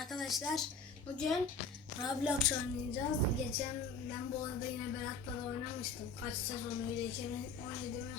Arkadaşlar bugün Roblox oynayacağız. Geçen ben bu arada yine Berat'la da oynamıştım. Kaç sezonuydu? 2017 mi?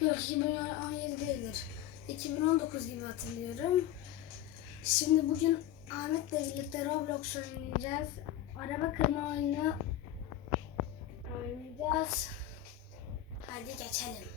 Yok 2017 değildir. 2019 gibi hatırlıyorum. Şimdi bugün Ahmet'le birlikte Roblox oynayacağız. Araba kırma oyunu oynayacağız. Hadi geçelim.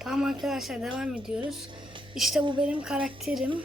Tamam arkadaşlar devam ediyoruz. İşte bu benim karakterim.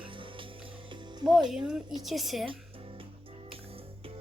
Bu oyunun ikisi.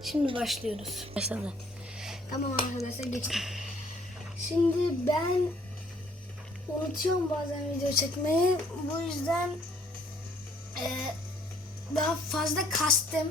Şimdi başlıyoruz. Başladı. Tamam arkadaşlar geçtim. Şimdi ben unutuyorum bazen video çekmeyi. Bu yüzden e, daha fazla kastım.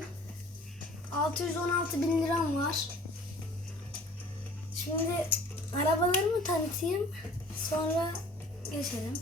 616 bin liram var. Şimdi arabalarımı tanıtayım. Sonra geçelim.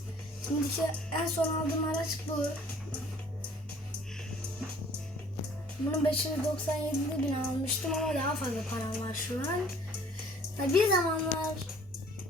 Şimdi işte en son aldığım araç bu. Bunu 597 bin almıştım ama daha fazla param var şu an. Bir zamanlar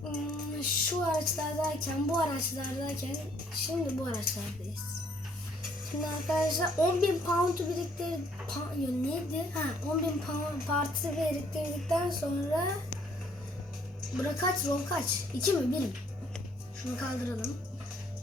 ım, şu araçlardayken, bu araçlardayken şimdi bu araçlardayız. Şimdi arkadaşlar 10 bin pound biriktir... Pa, neydi? Ha 10 bin pound partisi biriktirdikten sonra Bura kaç? Rol kaç? 2 mi? 1 mi? Şunu kaldıralım.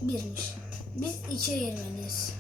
1'miş. Biz 2'ye girmeliyiz.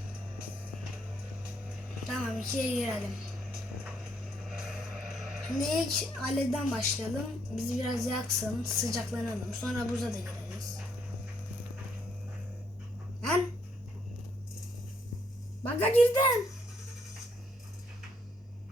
Tamam ikiye girelim. Şimdi ilk alevden başlayalım. Bizi biraz yaksın, sıcaklanalım. Sonra buza da gireriz. Lan! Baga girdin!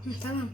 Hı, tamam.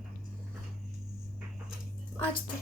Açtık.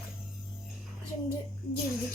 Şimdi girdik.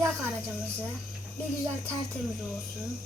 Yak aracımızı. Bir güzel tertemiz olsun.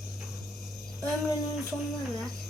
Ömrünün sonuna kadar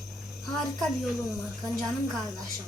harika bir yolun var canım kardeşim.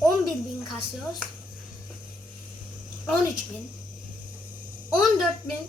11 bin kasıyoruz. 13 bin. 14 bin.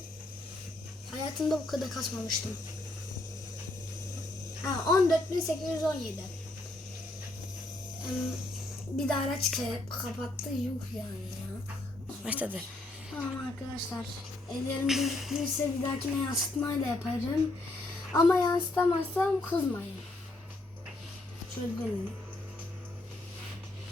Hayatımda bu kadar kasmamıştım. Ha 14 bin 817. Hmm, Bir de araç kapattı yuh yani ya. Başladı. Tamam arkadaşlar. Ellerim gözüktüyse bir dahakine yansıtmayla yaparım. Ama yansıtamazsam kızmayın.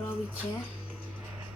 Bravo 2.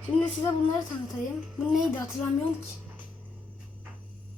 Şimdi size bunları tanıtayım. Bu neydi hatırlamıyorum ki.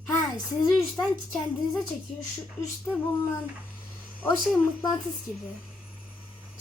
Ha sizi üstten kendinize çekiyor. Şu üstte bulunan o şey mıknatıs gibi.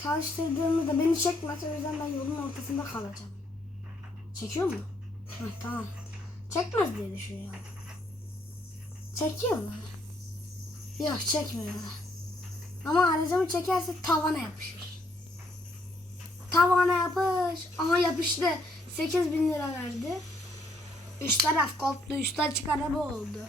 Çalıştırdığımızda beni çekmez. O yüzden ben yolun ortasında kalacağım. Çekiyor mu? Heh, tamam. Çekmez diye düşünüyorum. Çekiyor mu? Yok çekmiyor. Ama aracımı çekerse tavana yapışır. Tavana yapış. Aha yapıştı. 8 bin lira verdi. Üç taraf koptu. Üç açık araba oldu.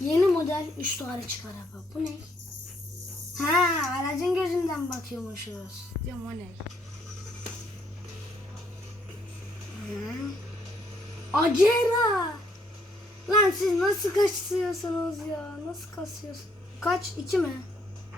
Yeni model tane açık araba. Bu ne? Ha aracın gözünden bakıyormuşuz. Diyorum o ne? Acera. Lan siz nasıl kasıyorsunuz ya? Nasıl kasıyorsunuz? Kaç? İki mi?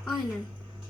Aynen.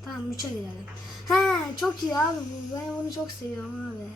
Tamam üçe girelim. He çok iyi abi bu. Ben bunu çok seviyorum abi.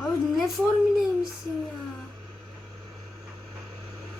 Abi ne formüleymişsin ya?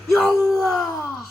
Yallah!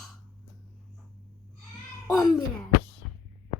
11'er.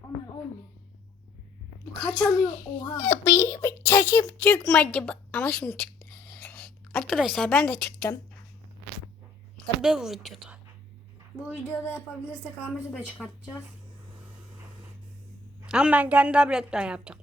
Onlar 11. Bu kaç alıyor? Oha. Bir, bir çekip çıkmadı. Ama şimdi çıktı. Arkadaşlar ben de çıktım. Tabii bu videoda. Bu videoda yapabilirsek Ahmet'i de çıkartacağız. Ama ben kendi tabletten yaptım.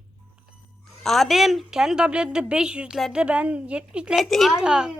Abim kendi tablette 500'lerde ben 70'lerdeyim daha. Hayır.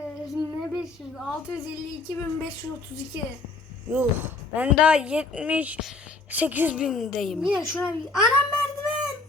Ne 500? 652 532. Yuh ben daha 78 bindeyim. Yine şuna bir... Anam merdiven.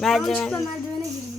Yanlışlıkla Merdiven. merdivene girdim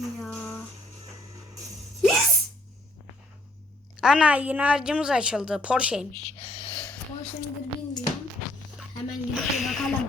Ana yine harcımız açıldı. Porsche'ymiş. Porsche midir bilmiyorum. Hemen gidip bir bakalım.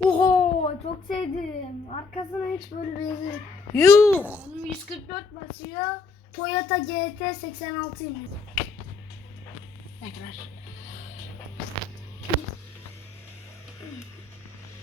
Oho çok sevdim. Arkasına hiç böyle benziyor. Yuh. Onun 144 basıyor. Toyota GT 86'ymış. Tekrar.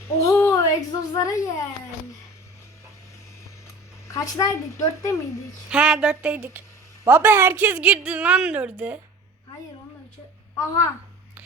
Oho egzozlara gel. Kaçtaydık? Dörtte miydik? Ha dörtteydik. Baba herkes girdi lan dörde. Hayır onlar üçe. Aha.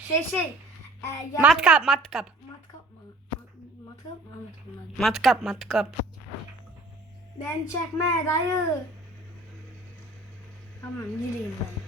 Şey şey. Ee, ya- Matkap matkap. Matkap mı? Ma- Matkap mı? Matkap matkap. Ben çekme dayı. Tamam gireyim ben.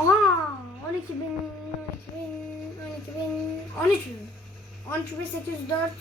Aha 12 bin 12 bin 12 bin 13 bin 13 bin 804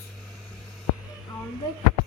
aldık.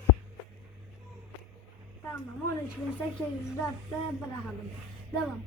Tamam 13 bin 804 de bırakalım. Devam.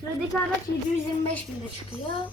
Sıradaki araç 725 binde çıkıyor.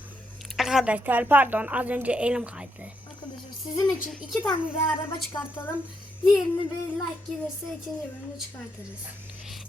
Arkadaşlar pardon az önce elim kaydı. Arkadaşlar sizin için iki tane de araba çıkartalım. Diğerini bir like gelirse ikinci bölümde çıkartırız.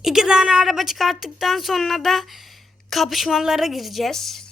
İki tane araba çıkarttıktan sonra da kapışmalara gireceğiz.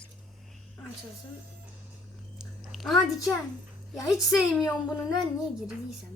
Açılsın. Aha diken. Ya hiç sevmiyorum bunu. Ben niye girdiysem.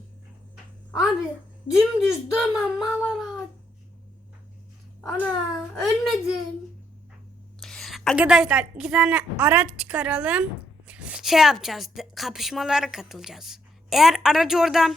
Abi dümdüz dönem malala. Ana ölmedim. Arkadaşlar iki tane araç çıkaralım. Şey yapacağız. Kapışmalara katılacağız. Eğer araç oradan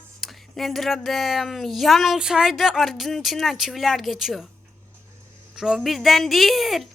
nedir adım yan olsaydı aracın içinden çiviler geçiyor. Rov 1'den değil.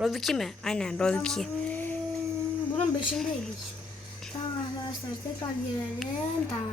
Rov 2 mi? Aynen Rov 2. Tamam. Bunun beşindeydik. Tamam arkadaşlar tekrar girelim. Tamam.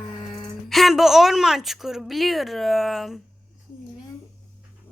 Hem bu orman çukuru biliyorum. Şimdi ben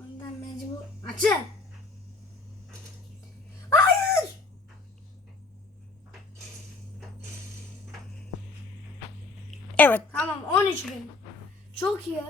ondan mecbur... Açın. Hayır. Evet. Tamam 13 bin. Çok iyi.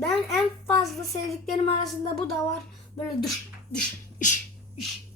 Ben en fazla sevdiklerim arasında bu da var. Böyle dış dış iş iş.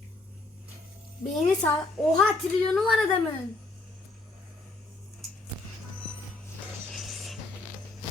Beyni sağ... Oha trilyonu var adamın.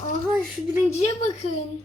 Aha şu birinciye bakın.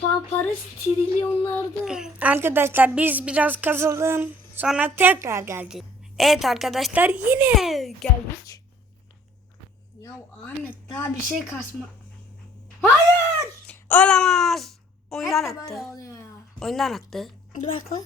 Pa parası trilyonlarda. Arkadaşlar biz biraz kazalım. Sonra tekrar geldik. Evet arkadaşlar yine geldik. Ya Ahmet daha bir şey kasma. Hayır. Olamaz. Oyundan Hep attı. Oyundan attı. Bırak lan.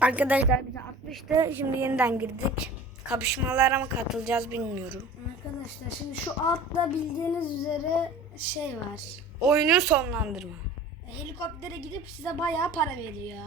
Arkadaşlar bize atmıştı. Şimdi yeniden girdik. Kapışmalara mı katılacağız bilmiyorum. Arkadaşlar şimdi şu altta bildiğiniz üzere şey var. Oyunu sonlandırma. Helikoptere gidip size bayağı para veriyor.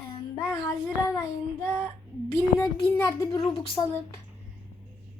Ee, Ben Haziran ayında binler, binlerde bir Robux alıp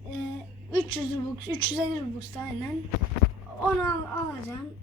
e, 300 Robux, 350 Robux da aynen onu al- alacağım.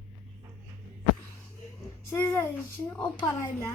Sizler için o parayla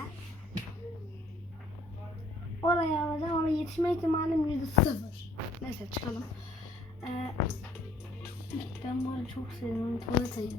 oraya alacağım ama yetişme ihtimalim yüzde sıfır. Neyse çıkalım. Ee, ben bu arada çok seviyorum Toyota'yı.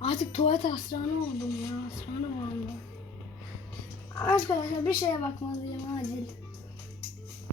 Artık tuvalet asranı oldum ya. Asranı oldum. Arkadaşlar bir şeye bakmalıyım acil.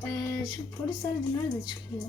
Ee, şu polis aracı nerede çıkıyor?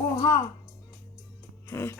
Oha. Hı.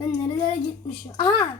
Ben nerelere gitmişim? Aha.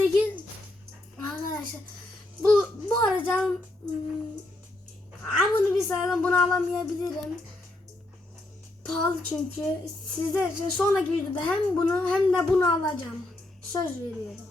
8 Arkadaşlar bu bu aracın hmm, bunu bir sayalım bunu alamayabilirim. Pahalı çünkü. Sizler için sonraki videoda hem bunu hem de bunu alacağım. Söz veriyorum.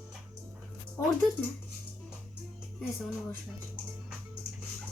Order ne? Neyse onu boş ver.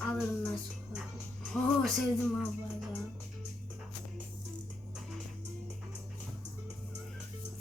Alırım ben sonra. Oo sevdim abla ya.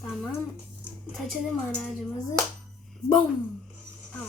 Tamam. Seçelim aracımızı. Bum. Tamam.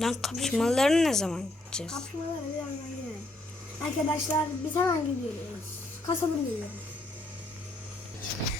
Lan kapışmaları ne zaman gideceğiz? Kapışmalara birazdan girelim. Arkadaşlar biz hemen gidiyoruz. Kasabın geliyorum.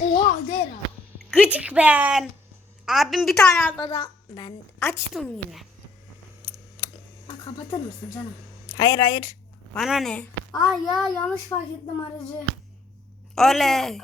Oha Dera. Gıcık ben. Abim bir tane atladı. Ben açtım yine. Ha, kapatır mısın canım? Hayır hayır. Bana ne? Aa ya yanlış fark ettim aracı. Oley.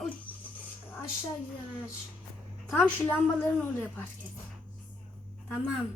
Aşağı giden araç. Tam şu lambaların oraya park et. Tamam.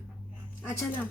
Açalım.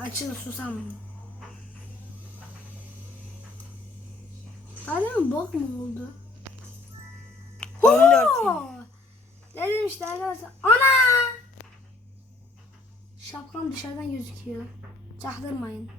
Açıl susam. Mı bok mu oldu? 14 Oo! Dedim işte arkadaşlar. Ana! Şapkam dışarıdan gözüküyor. Çaktırmayın.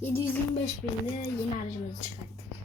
725 binde yeni aracımızı çıkarttık.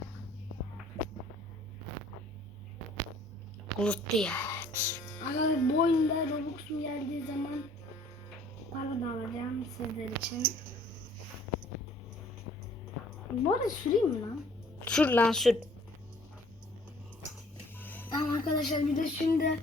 Bulutlu ya. Arkadaşlar bu oyunda Robux'um geldiği zaman Para da alacağım sizler için. Bu arada süreyim mi lan? Sür lan sür. Tamam arkadaşlar bir de şimdi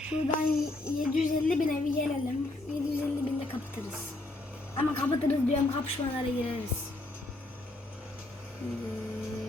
şuradan 750 bine bir gelelim. 750 binde kapatırız. Ama kapatırız diyorum kapışmalara gireriz. Ee,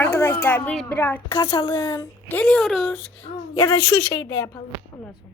Arkadaşlar biz biraz kasalım. Geliyoruz. Ya da şu şeyi de yapalım. Ondan sonra.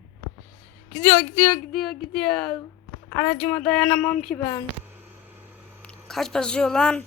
Gidiyor gidiyor gidiyor gidiyor. Aracıma dayanamam ki ben. Kaç basıyor lan?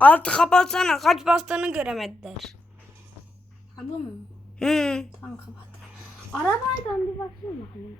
Altı kapatsana. Kaç bastığını göremediler. Ha bu mu? Hmm. Tamam kapat. Arabaydan bir bakayım bakalım.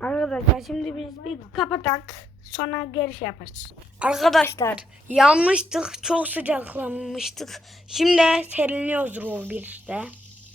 Arkadaşlar şimdi biz bir kapatak. Sonra geri şey yaparız. Arkadaşlar yanmıştık. Çok sıcaklanmıştık. Şimdi seriniyoruz Rov 1'de.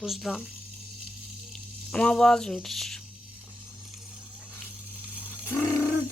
Buzdan. Ama vaz verir.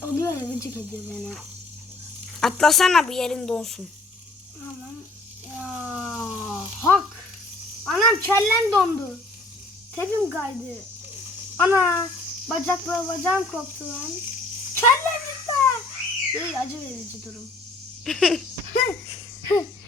Oluyor ya gıcık ediyor beni. Atlasana bir yerin donsun. Tamam. Ya hak. Anam kellem dondu. Tepim kaydı. Ana bacakla bacağım koptu lan. Gitti. Ey, acı verici durum.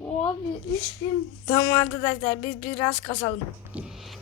abi 3000 Tamam arkadaşlar biz biraz kasalım.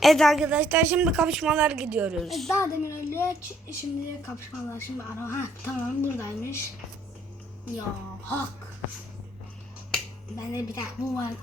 Evet arkadaşlar şimdi kapışmalar gidiyoruz. E, Daha demin öyle şimdi kapışmalar şimdi ara ha tamam buradaymış. Ya hak. Bende bir dakika bu var.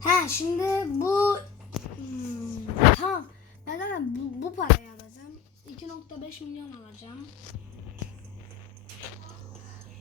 Ha şimdi bu hmm, tamam. Ben zaten bu, bu alacağım. 2.5 milyon alacağım.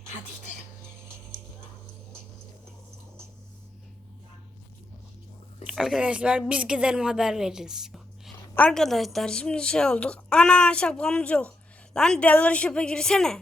Hadi gidelim. Arkadaşlar biz gidelim haber veririz. Arkadaşlar şimdi şey olduk. Ana şapkamız yok. Lan dealership'e girsene.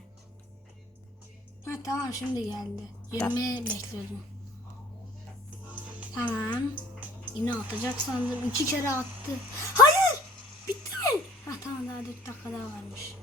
Ha tamam şimdi geldi. 20 bekliyordum. Tamam. Yine atacak sandım. İki kere attı. Hayır! Ha tamam daha 4 dakika daha varmış.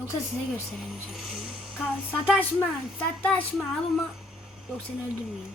Yoksa size gösteremeyecektim. Ka- sataşma, sataşma ama yok seni öldürmeyeyim.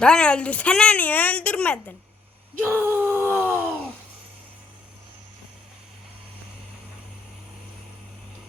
Lan öldürsene niye öldürmedin? Yo!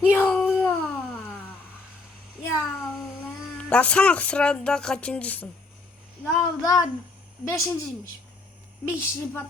Yallah! Yallah! Baksana sırada kaçıncısın? Ya daha beşinciymiş. Bir kişi pat...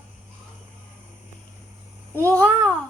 Oha!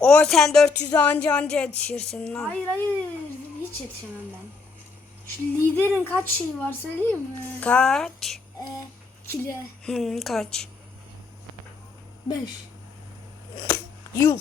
O sen 400 anca anca yetişirsin lan. Hayır hayır hiç yetişemem ben. Şu liderin kaç şeyi var söyleyeyim mi? Kaç? Ee, kile Hı, kaç? 5. Yuh.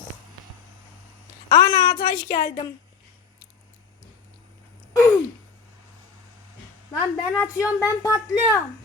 Ana taş geldim. Lan ben atıyorum ben patlıyorum.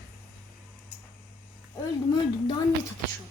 Öldüm öldüm daha niye tatışıyorum?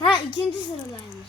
Ha ikinci sıradaymış.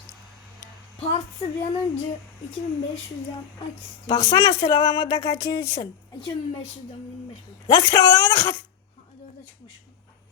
Partisi bir an önce 2500 yapmak istiyorum. Baksana sıralamada kaçıncısın? 2500'den 25 bin. Lan sıralamada kaç? Ha, dörde çıkmışım.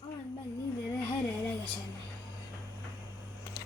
Ama ben lideri her ele geçerim.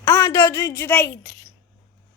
Ama dördüncü de iyidir.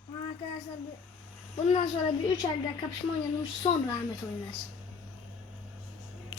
Ama arkadaşlar bu- bundan sonra bir üç elde kapışma oynanmış sonra Ahmet oynar.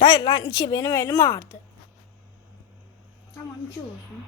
Hayır lan iki benim elim ağrıdı. Tamam iki olsun.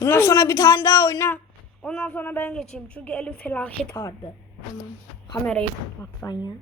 Bundan sonra bir tane daha oyna. Ondan sonra ben geçeyim. Çünkü elim felaket ağrıdı. Tamam. Kamerayı tutmaktan ya.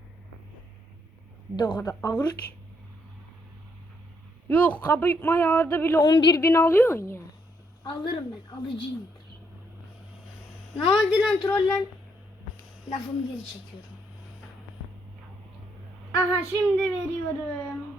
O kadar ağır ki. Yok kapı yıkma yağda bile 11 bin alıyorsun ya. Alırım ben alıcıyımdır. Ne oldu lan troll lan? Lafımı geri çekiyorum. Aha şimdi veriyorum.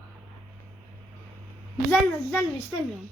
Düzelme düzelme istemiyorum.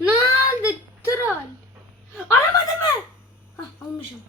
Ne oldu troll? Alamadın mı? Hah almışım.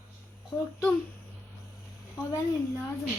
Korktum. O benim lazım.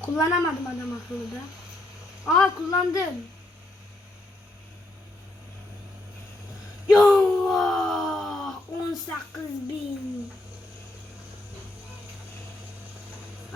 Kullanamadım adam akıllı da. Aa kullandım. Yallah 18 bin.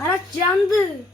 Araç yandı.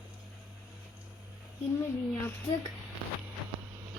20 bin yaptık.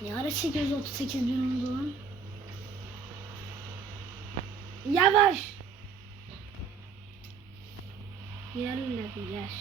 Ne ara 838 bin oldu? Yavaş. Yerle yer.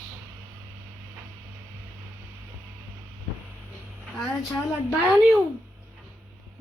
Dayan çağlar dayanıyorum.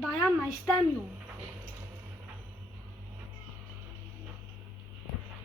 Dayanma istemiyorum.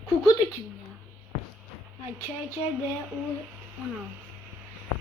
Kukudu kim ya? Ha KKD U 16.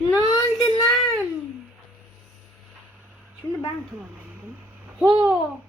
Ne oldu lan? Şimdi ben tamamladım. Ho!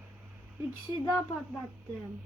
Bir kişi daha patlattım.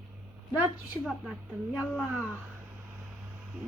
Dört kişi patlattım. Yallah.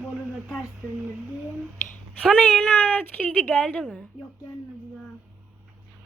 Bunu da ters döndürdüm. Sana yeni araç kilidi geldi mi? Yok gelmedi daha.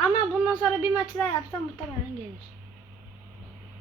Ama bundan sonra bir maç daha yapsam muhtemelen gelir.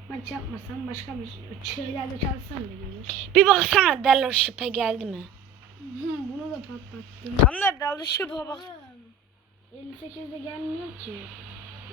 Maç yapmasam başka bir şeylerde çalışsam da gelir. Bir baksana dealership'e geldi mi? Bunu da patlattım. Tam da dealership'e bak. Oğlum, 58'de gelmiyor ki.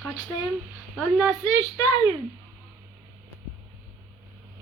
Kaçtayım? Lan nasıl üçteyim?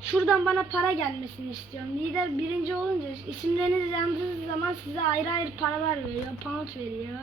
Şuradan bana para gelmesini istiyorum. Lider birinci olunca isimleriniz yazdığı zaman size ayrı ayrı paralar veriyor. Pound veriyor.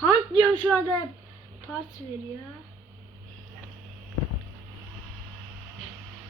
Pound diyorum şu anda hep. Part veriyor.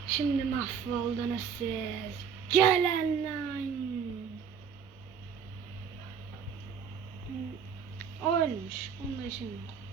Şimdi mahvoldunuz siz. Gelen lan. O ölmüş. Onda işim yok.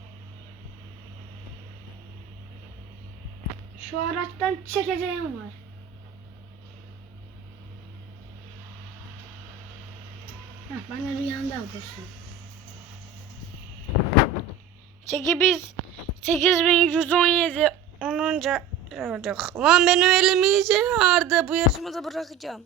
Şu araçtan çekeceğim var. Heh, bana rüyanda olursun. Çeki biz 8117 10. olacak. Lan benim elim iyice ağrıdı. Bu yarışmada bırakacağım.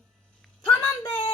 Tamam be.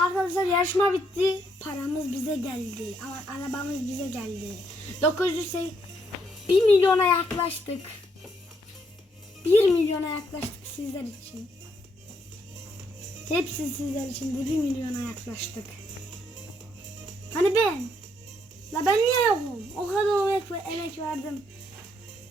Arkadaşlar yarışma bitti. Paramız bize geldi. Ama arabamız bize geldi. 900 1 milyona yaklaştık. 1 milyona yaklaştık sizler için. Hepsi sizler için de 1 milyona yaklaştık. Hani ben? La ben niye yokum? O kadar emek, emek verdim.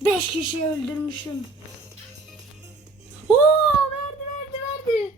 5 kişi öldürmüşüm. Oo verdi verdi verdi.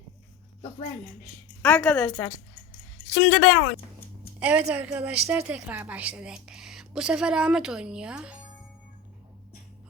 Yok vermemiş. Arkadaşlar şimdi ben oynayacağım. Evet arkadaşlar tekrar başladık. Bu sefer Ahmet oynuyor.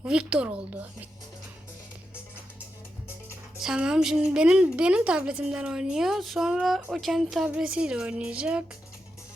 Victor oldu. Tamam şimdi benim benim tabletimden oynuyor. Sonra o kendi tabletiyle oynayacak.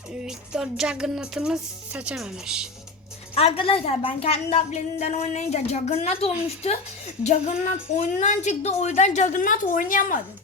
Victor Juggernaut'ımız seçememiş. Arkadaşlar ben kendi tabletimden oynayınca Juggernaut olmuştu. Juggernaut oyundan çıktı. O yüzden Juggernaut oynayamadık.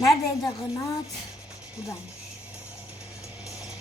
Nerede Juggernaut? Buradaymış.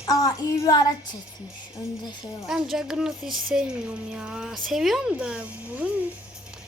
Aa iyi bir araç seçmiş. Önde şey var. Ben Juggernaut'u hiç sevmiyorum ya. Seviyorum da bunun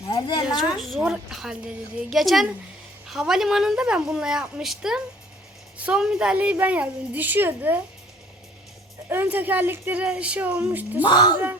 Nerede ya lan? çok zor hallediliyor. Geçen havalimanında ben bununla yapmıştım. Son müdahaleyi ben yaptım. Düşüyordu. Ön tekerlekleri şey olmuştu. Mal! Sonra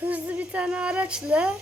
hızlı bir tane araçla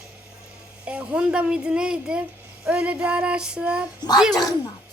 e, Honda mıydı neydi? Öyle bir araçla Mal bir, Juggernaut.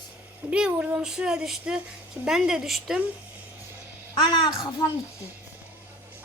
Bir vurdum suya düştü. Ki Ben de düştüm. Ana kafam gitti.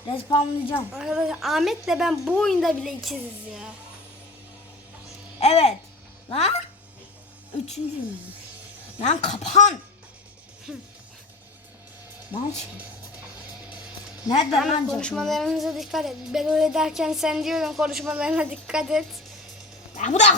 Respawnlayacağım. Arkadaşlar Ahmet'le ben bu oyunda bile ikiziz ya. Evet. Lan. Üçüncü müymüş? Lan kapan. Mal şey. Nerede lan Ama Juggernaut? konuşmalarınıza dikkat et. Ben öyle derken sen diyorsun konuşmalarına dikkat et. Ya bırak.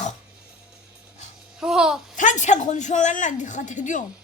Sen sen konuşmalarına dikkat ediyorsun.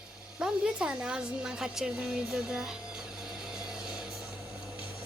ben bir tane ağzından kaçırdım videoda.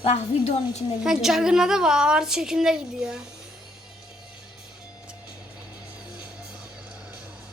Bak videonun içinde video. Ha Juggernaut'a var ağır çekimde gidiyor.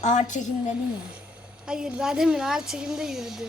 Ağır çekim dedin ya. Hayır daha demin ağır çekimde yürüdü.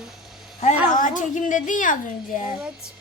Hayır Ama ağır bu- çekim dedin ya az önce. Evet.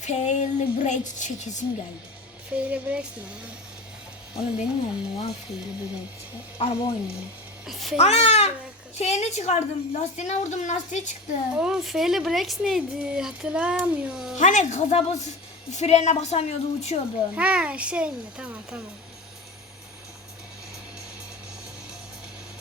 Fail break çekesim geldi. Fail'e bıraksın ya. Onu benim yanımda var fail break. Araba oynuyor. Ana! Şeyini çıkardım. Lastiğine vurdum lastiği çıktı. Oğlum Fail'e Breaks neydi? Hatırlamıyorum. Hani gaza bas frene basamıyordu uçuyordu. Ha şey mi? Tamam tamam.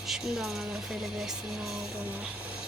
Şimdi anladım Fail'e Breaks'in ne olduğunu.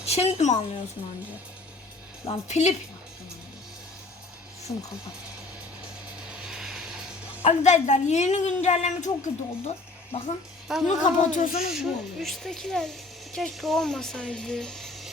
Şimdi mi anlıyorsun anca? Lan Filip. Şunu kapat. Arkadaşlar yeni güncelleme çok kötü oldu. Bakın. Bunu Ama kapatıyorsanız şu bu oluyor. üsttekiler keşke olmasaydı.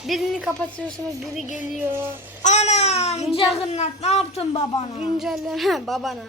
Birini kapatıyorsunuz biri geliyor. Anam Juggernaut ne yaptın babana? Güncelleme babana.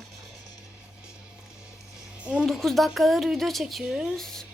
19 dakikalar video çekiyoruz.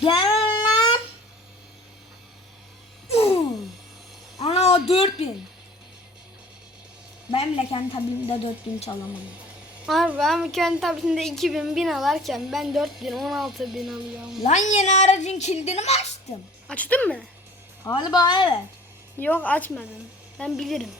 Gel lan. Ana 4000. Ben bile kendi tabimde 4000 çalamadım. Abi ben kendi tabisinde 2000 bin alarken ben 4000 16 bin alıyorum. Lan yeni aracın kilidini mi açtım? Açtın mı? Galiba evet. Yok açmadım. Ben bilirim.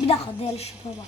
Bir dakika diğer şıpa bak.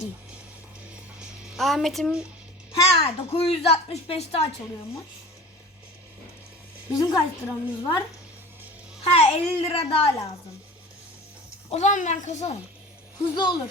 İyi. Ahmet'im Ha 965'te açılıyormuş. Bizim kaç liramız var? Ha 50 lira daha lazım. O zaman ben kazanırım. Hızlı olur.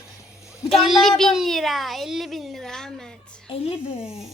Bir tane 50 daha bin lira. 50 bin lira Ahmet. 50 bin.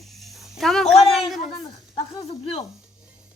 Tamam kazandınız. kazandık. Bakın zıplıyorum.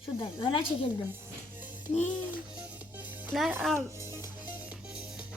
Şurada öne çekildim. Nerede al.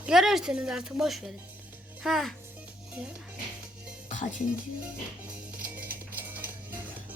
Görürsünüz artık boş verin. Ha. Kaçıncı?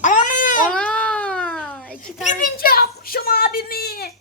Ana! Ana! iki tane Birinci yapmışım abimi.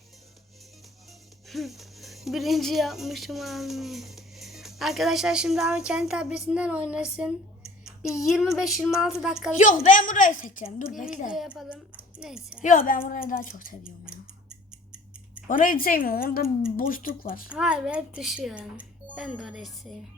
birinci yapmışım abi. Arkadaşlar şimdi abi kendi tabletinden oynasın. Bir 25-26 dakikalık Yok ben burayı seçeceğim. Dur bir video bekle. yapalım. Neyse. Yok ben burayı daha çok seviyorum ya. Orayı sevmiyorum. Orada boşluk var. Hayır ben hep düşüyorum. Ben de orayı seviyorum.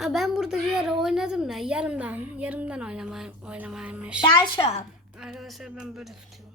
Aa, ben burada bir ara oynadım da yarımdan, yarımdan oynamay oynamaymış. Gel şu an. Arkadaşlar ben böyle tutuyorum.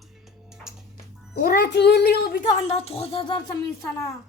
Oraya tüyülüyor bir tane daha tokat atarsam insana.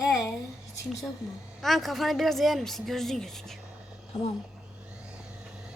Ee, hiç kimse yok mu? Lan kafanı biraz eğer misin? Gözün gözüküyor. Tamam.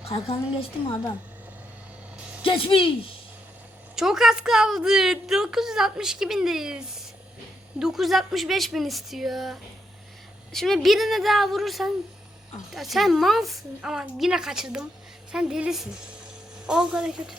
Kalkanı geçti mi adam? Geçmiş. Çok az kaldı. 962 bindeyiz. 965 bin istiyor. Şimdi birine daha vurursan Ya sen malsın ama yine kaçırdım. Sen delisin. O kadar kötü.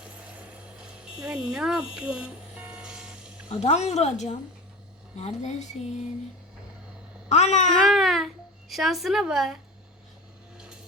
Ben ne yapıyorum? Adam vuracağım. Neredesin? Ana. Ha, şansına bak.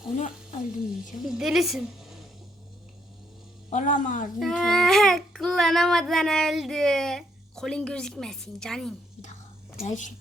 Onu öldürmeyeceğim. Delisin. Olamaz. Kullanamadan öldü. Kolun gözükmesin canım. Bir dakika. Şimdi.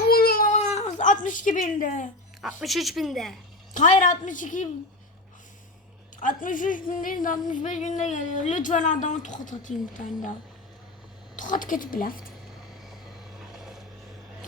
Olamaz. 62 binde. 63 binde. Hayır 62 63 bin değil de 65 binde geliyor. Lütfen adama tokat atayım bir tane daha. Tokat kötü bir laf.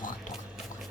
Tokat tokat tokat.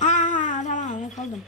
Aa tamam yakaladım.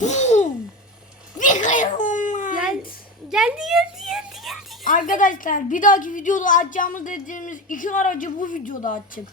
Boom! Bir kayılım Gel, geldi geldi geldi geldi. Arkadaşlar bir dahaki videoda açacağımız dediğimiz iki aracı bu videoda açacak.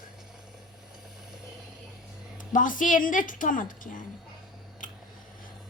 Bahsi yerinde tutamadık yani.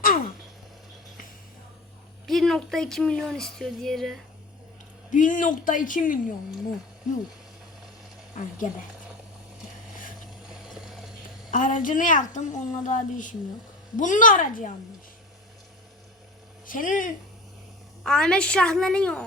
Ama 1.2 milyon istiyor diğeri. 1.2 milyon mu? Yuh. Ha, geber. Aracını yaktım. Onunla daha bir işim yok. Bunun da aracı yanmış. Senin Ahmet şahlanıyor.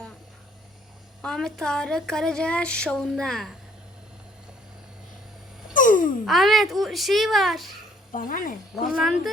Ahmet Tarık Karaca şovunda. Ahmet o şey var. bana ne? Kullandı.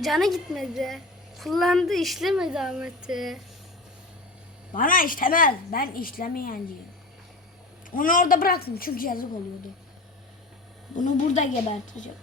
Canı gitmedi. Kullandı işlemedi Ahmet'i. Bana işlemez. Ben işlemeyenciyim. Onu orada bıraktım çünkü yazık oluyordu. Bunu burada geberteceğim.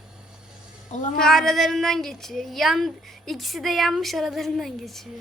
Olamaz. Aralarından geçiyor. Yan, ikisi de yanmış aralarından geçiyor.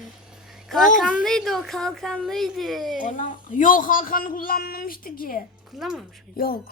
Kalkanlıydı o kalkanlıydı. Olam Yok Hakan'ı kullanmamıştı ki. Kullanmamış mıydı? Yok.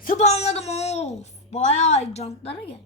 Spawnladım of. Bayağı jantlara gel.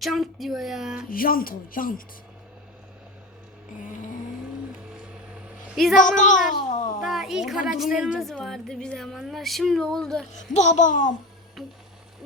Jump diyor ya. Jant o jant. Bir Baba! zamanlar daha ilk Oradan araçlarımız durmayacaktım. vardı bir zamanlar. Şimdi oldu. Babam.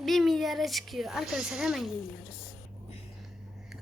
1 milyara çıkıyor. Arkadaşlar hemen geliyoruz.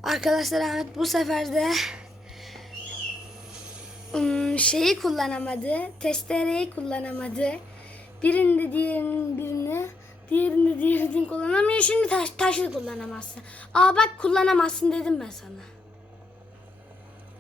Arkadaşlar Ahmet bu sefer de şeyi kullanamadı. Testereyi kullanamadı. Birinde diğerinin birini diğerinde diğerini kullanamıyor. Şimdi taş, taşı kullanamazsın. Aa bak kullanamazsın dedim ben sana.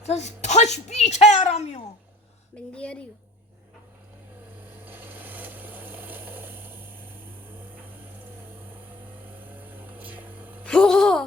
Taş, taş bir işe yaramıyor. Beni de yarıyor.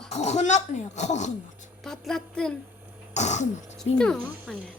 Kokonat ne? Kokonat. Patlattın. Kokonat. Değil mi o? Aynen.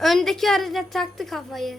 Öndeki araca taktı kafayı.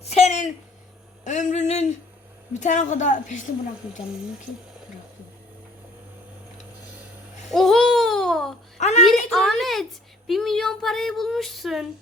Senin ömrünün bitene kadar peşini bırakmayacağım. Mümkün. Oho! Ana, bir? Ahmet, bir milyon parayı bulmuşsun.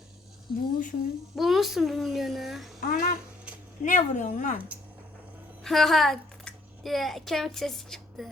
Bulmuşum. Bulmuşsun bir milyonu. Anam ne vuruyorsun lan? Haha kemik sesi çıktı.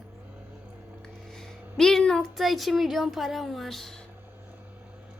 1.2 milyon param var.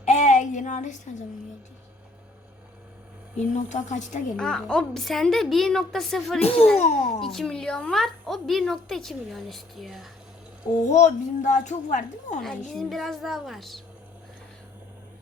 Eee yeni adres ne zaman gelecek? Bir nokta kaçta geliyor? Aa, o sende 1.02 2 milyon var. O 1.2 milyon istiyor. Oho bizim daha çok var değil mi onun Yani bizim biraz daha var.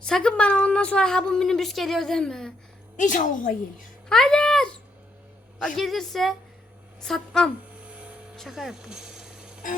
Sakın bana ondan sonra ha bu minibüs geliyor deme. İnşallah o gelir. Hayır. O gelirse satmam. Şaka yaptım.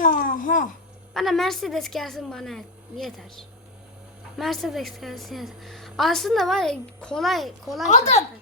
Aha. Bana Mercedes gelsin bana yeter. Mercedes yeter. Aslında var ya kolay kolay Aldım. kastık.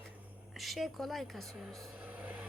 Şey kolay kasıyoruz.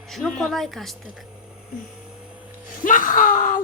Şunu kolay kastık. Mal.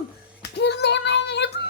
Kullanamadım.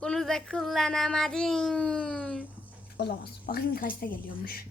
Bunu da kullanamadın. Olamaz. Bakayım kaçta geliyormuş.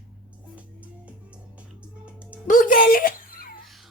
Bu gelir.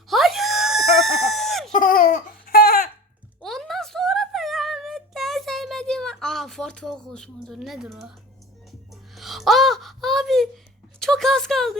Hayır. Ondan sonra da yani en sevmediğim Aa Ford Focus mudur nedir o? Aa abi çok az kaldı.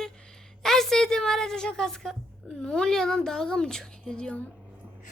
En sevdiğim aracı çok az kaldı. Ne oluyor lan dalga mı çok ediyorum?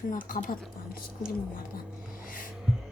Şunları kapat lan. Sıkıldım onlardan.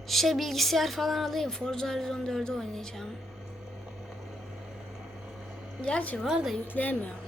Şey bilgisayar falan alayım. Forza Horizon 4'ü oynayacağım. Gerçi var da yükleyemiyorum.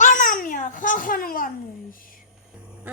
Anam ya kalkanı varmış.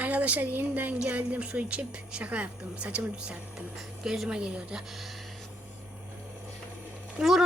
Arkadaşlar yeniden geldim su içip şaka yaptım. Saçımı düzelttim. Gözüme geliyordu.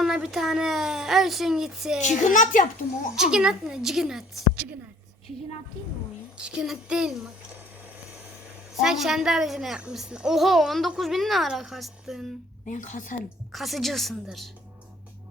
Ona bir tane. Ölsün gitsin. Chicken nut yaptım o. Chicken nut ne? Chicken nut. Chicken nut. Chicken nut değil mi o ya? Chicken nut değil mi? Sen Aa. kendi aracına yapmışsın. Oho 19 bin ne ara kastın? Ben kasarım. Kasıcısındır.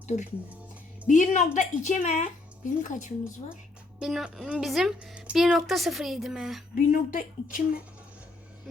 Dur şimdi. 1.2 mi? Bizim kaçımız var? Bir- Bizim 1.07 m. 1.2 mi?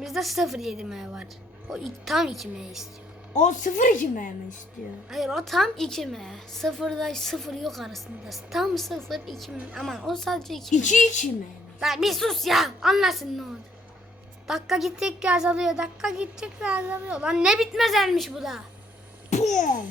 Bizde 0.7 m var. O tam 2 m istiyor. O 0.2 mi mi istiyor? Hayır o tam 2 m. Sıfırda sıfır yok arasında. Tam 0 2 m. Aman o sadece 2 m. 2.2 mi? Lan bir sus ya. Anlasın ne oldu. Dakika gittikçe azalıyor. Dakika gittikçe azalıyor. Lan ne bitmez elmiş bu da. Pum.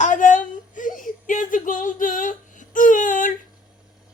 Adam yazık oldu. Öl.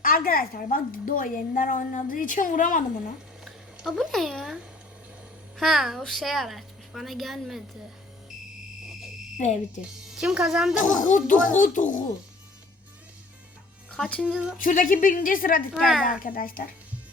Arkadaşlar bak Doğu yeniden oynadığı için vuramadım onu. Aa, bu ne ya? Ha o şey araçmış. Bana gelmedi. Ve bitir. Kim kazandı? Toku toku toku. Kaçıncı? Şuradaki birinci sıradaki Ha. geldi arkadaşlar.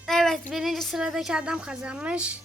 Evet birinci sıradaki adam kazanmış.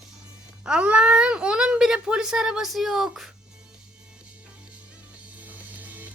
Allah'ım onun bile polis arabası yok.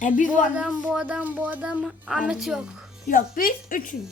E biz Bu varız. adam bu adam bu adam Ahmet yok. Yok biz üçüncü.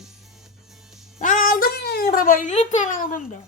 Ben aldım arabayı? Lütfen aldım da.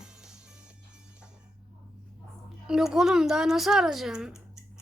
Yok oğlum daha nasıl arayacaksın?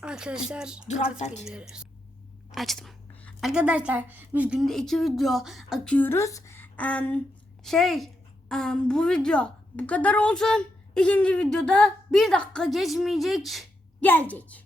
Arkadaşlar Dur, kapatıp aç. gidiyoruz. Açtım. Arkadaşlar biz günde iki video atıyoruz. Em, şey em, bu video bu kadar olsun. İkinci videoda bir dakika geçmeyecek gelecek.